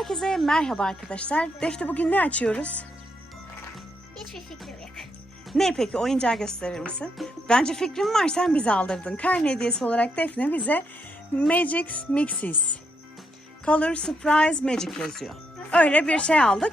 Herkese merhaba arkadaşlar. Defne bugün ne açıyoruz? Hiçbir fikrim yok. Ne peki oyuncağı gösterir misin? Bence fikrin var sen bize aldırdın. Karne hediyesi olarak Defne bize Magic Mixes. Color Surprise Magic yazıyor. Öyle bir şey aldık.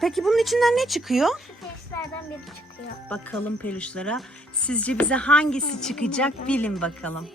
Peki bunun içinden ne çıkıyor? Peşlerden biri çıkıyor. Bakalım peluşlara. Sizce bize hangisi çıkacak bilin bakalım.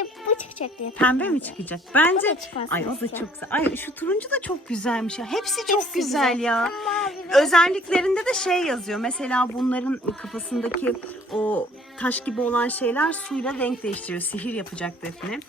Bence bu çıkacak diye. Pembe mi çıkacak? Bence. O da çıkmasın Ay o da çok güzel. Ay şu turuncu da çok güzelmiş ya. Hepsi çok Hepsi güzel, ya. Mavi ve- Özelliklerinde de şey yazıyor. Mesela bunların kafasındaki o taş gibi olan şeyler suyla renk değiştiriyor. Sihir yapacak Defne.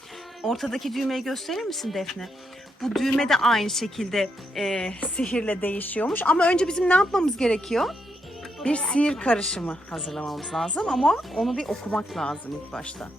Ortadaki düğmeyi gösterir misin Defne? Bu düğme de aynı şekilde e, sihirle değişiyormuş. Ama önce bizim ne yapmamız gerekiyor? Bir sihir karışımı hazırlamamız lazım ama onu bir okumak lazım ilk başta.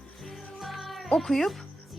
Okuyup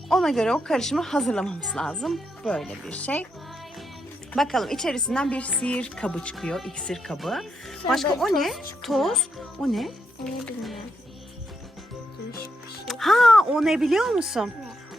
ona göre o karışımı hazırlamamız lazım. Böyle bir şey. Bakalım içerisinden bir sihir kabı çıkıyor. iksir kabı. Başka o ne? toz. O ne? Bilmiyorum. Bir şey. Ha o ne biliyor musun?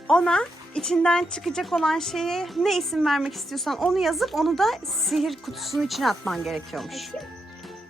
Ona içinden çıkacak olan şeye ne isim vermek istiyorsan onu yazıp onu da sihir kutusunun içine atman gerekiyormuş.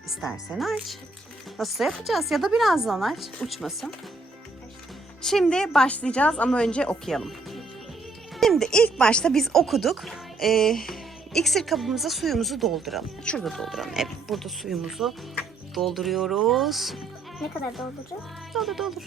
İstersen aç. Nasıl yapacağız? Ya da birazdan aç. Uçmasın. Şimdi başlayacağız ama önce okuyalım. Şimdi ilk başta biz okuduk. Ee, iksir kabımıza suyumuzu dolduralım. Şurada dolduralım. Evet burada suyumuzu dolduruyoruz. Ne kadar dolduracak? Doldur doldur.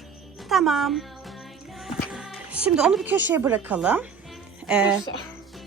Tamam. Şimdi onu bir köşeye bırakalım. Ee.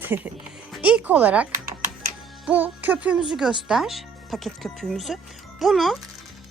İlk olarak bu köpüğümüzü göster. Paket köpüğümüzü. Bunu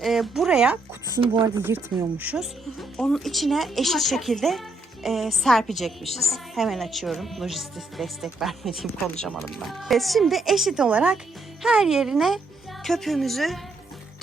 e, buraya kutusunu bu arada yırtmıyormuşuz. Onun içine eşit şekilde e, serpecekmişiz. Hemen açıyorum. Lojistik destek vermediğim konuşamadım ben. Evet, şimdi eşit olarak her yerine köpüğümüzü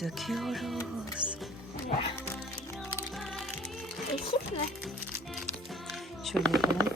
döküyoruz. Eşit mi? Şöyle yapalım.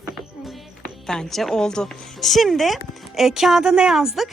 Bence oldu. Şimdi e, kağıda ne yazdık?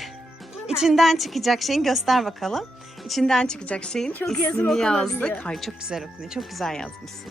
İçinden çıkacak şeyin göster bakalım. İçinden çıkacak şeyin Çok ismini yazdık. Hayır çok güzel okunuyor. Çok güzel yazmışsın.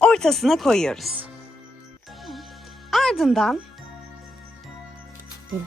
Ortasına koyuyoruz. Ardından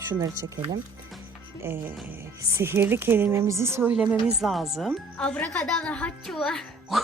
şunları çekelim. E, sihirli kelimemizi söylememiz lazım. Abrakadabra haççı var.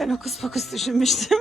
Ben hokus pokus düşünmüştüm.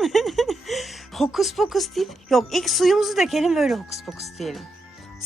hokus pokus değil. Yok ilk suyumuzu dökelim böyle hokus pokus diyelim.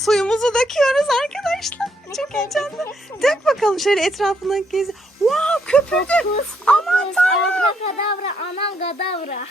Suyumuzu döküyoruz arkadaşlar. Çok heyecanlı. Dök bakalım şöyle etrafından gez. Wow köpürdü. Aman tanrım. Abrakadabra anam gadavra.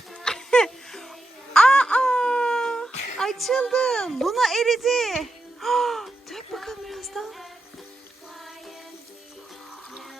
Aa açıldı. Luna eridi. Ah, Dök bakalım biraz daha.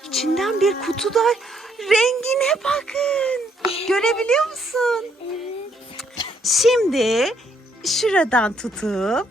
İçinden bir kutu da rengine bakın. Görebiliyor musun? Evet. Şimdi şuradan tutup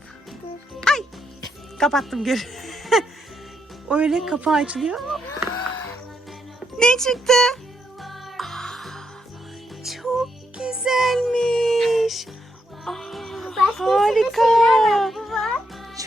kapattım geri. Öyle kapağı açılıyor. Ne çıktı? Aa, çok güzelmiş. Aa, Başka harika.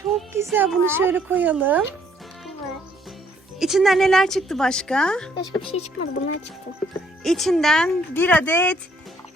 Çok güzel. Bunu şöyle koyalım. İçinden neler çıktı başka? Başka bir şey çıkmadı. Bunlar çıktı. İçinden bir adet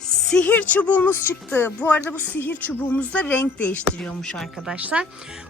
sihir çubuğumuz çıktı. Bu arada bu sihir çubuğumuz da renk değiştiriyormuş arkadaşlar.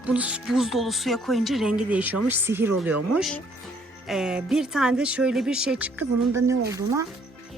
Bunu buz dolu suya koyunca rengi değişiyormuş, sihir oluyormuş. Ee, bir tane de şöyle bir şey çıktı. Bunun da ne olduğuna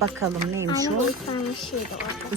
bakalım neymiş Aynı o. bu ıslanmış şeydi orada.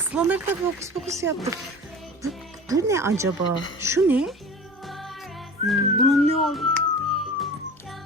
Hokus pokus yaptık. Bu, bu ne acaba? Şu ne? Hmm, bunun ne oldu?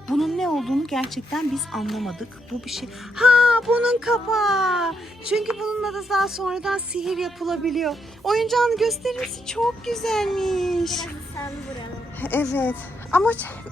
Bunun ne olduğunu gerçekten biz anlamadık. Bu bir şey. Ha bunun kapağı. Çünkü bununla da daha sonradan sihir yapılabiliyor. Oyuncağını gösterir misin? Çok güzelmiş. Buraları. Evet. Ama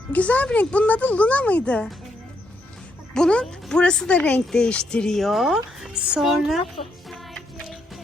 güzel bir renk. Bunun adı Luna mıydı? Evet. Bunun burası da renk değiştiriyor. Sonra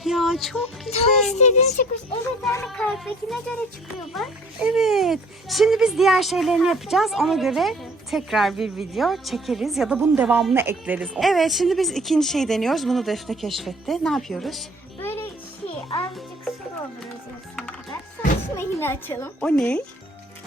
ya çok güzel. İstediğin çıkmış. Evet yani kalptekine göre çıkıyor bak. Evet. Şimdi biz diğer şeylerini yapacağız. Ona göre tekrar bir video çekeriz ya da bunun devamını ekleriz. Evet şimdi biz ikinci şeyi deniyoruz. Bunu Defne keşfetti. Ne yapıyoruz? Böyle şey azıcık su dolduruyoruz yarısına kadar. Sonra şunu yine açalım. O ne?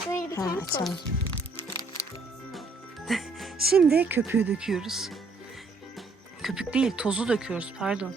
Böyle bir Ha, tane açalım. Şimdi köpüğü döküyoruz. Köpük değil tozu döküyoruz pardon.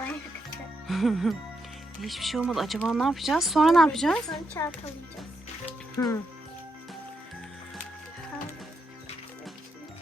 Hiçbir şey olmadı. Acaba ne yapacağız? Sonra ne yapacağız? Sonra çalkalayacağız. Hı.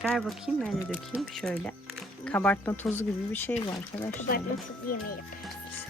Ver bakayım ben de dökeyim. Şöyle. Kabartma tozu gibi bir şey var arkadaşlar. Kabartma tozu yemeği yapıyoruz.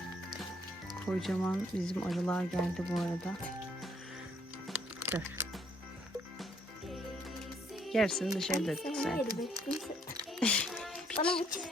Kocaman bizim arılar geldi bu arada. Dur. Yarısını dışarıda döktük zaten. Bana bu çıktı.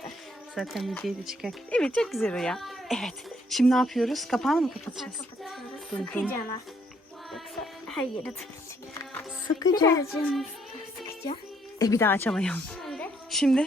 Zaten videoyu da çıkar. Evet çok güzel o ya. Evet. Şimdi ne yapıyoruz? Kapağını mı kapatacağız? Dın dın. Sıkacağına. Yoksa her yere tıkacak. Sıkıca. Sıkacağım. E bir daha açamayalım. Şimdi Şimdi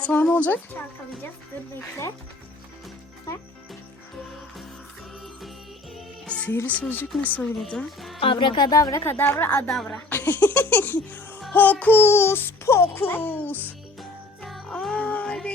Sonra ne olacak? Çalkalayacağız. Dur bekle. Bak. sihirli sözcük ne söyledi? Abrakadabra kadabra adabra. Hokus pokus.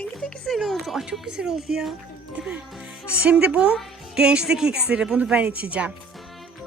Rengi de güzel oldu. Ay çok güzel oldu ya. Değil mi? Şimdi bu gençlik iksiri. Bunu ben içeceğim.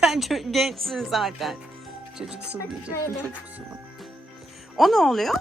Sen çok gençsin zaten. Çocuksun diyecektim. Çocuksun. O ne oluyor?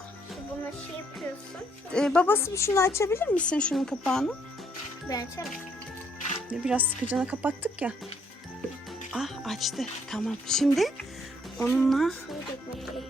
Bunu şey yapıyorsun. Ee, babası bir şunu açabilir misin şunun kapağını? Ben açarım. Biraz sıkıcana kapattık ya. Ah açtı. Tamam. Şimdi onunla Suyu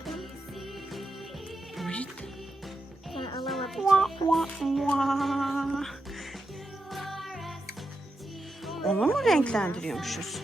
Onu mu renklendiriyormuşuz?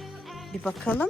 Bir bakalım.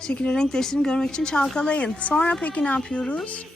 Şekilli renk değiştiğini görmek için çalkalayın. Sonra peki ne yapıyoruz?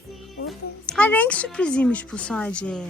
Ha renk sürpriziymiş bu sadece.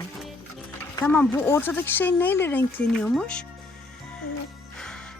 Tamam bu ortadaki şey neyle renkleniyormuş?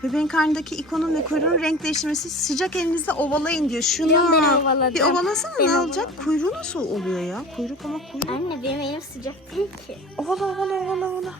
Bebeğin karnındaki ikonun ve kuyruğun renk değiştirmesi sıcak elinizle ovalayın diyor. Şunu ben ovaladım. bir ovalasana Ben ne olacak? ovaladım. Kuyruğu nasıl oluyor ya? Kuyruk ama kuyruk. Anne benim elim sıcak değil ki. Ovala ovala ovala ovala.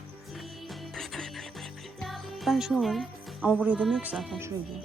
Püf, püf, püf, püf, püf. Ben şunu alayım. Ama buraya demiyor ki zaten şuraya diyor.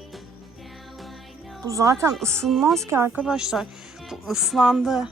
Bu zaten ısınmaz ki arkadaşlar. Bu ıslandı.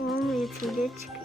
Olmuyor tüyleri çıkıyor.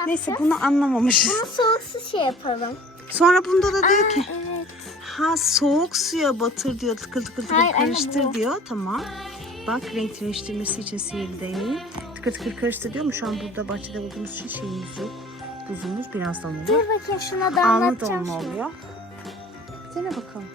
Yapacağız? Neyse bunu anlamamışız. Bunu soğuk su şey yapalım. Sonra bunda da diyor ki Evet. ha soğuk suya batır diyor tıkır tıkır tıkır Hayır, anne, karıştır bu. diyor. Tamam. Bak renk değiştirmesi için sihirli değneği. Tıkır tıkır karıştır diyor mu? Şu an burada bahçede bulduğumuz için şeyimiz yok. Buzumuz birazdan olur. Dur bakayım şuna da Anlı anlatacağım dolma şunu. oluyor. Dene bakalım.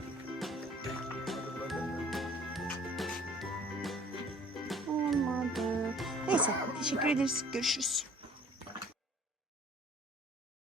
Olmadı. Neyse teşekkür ederiz. Görüşürüz.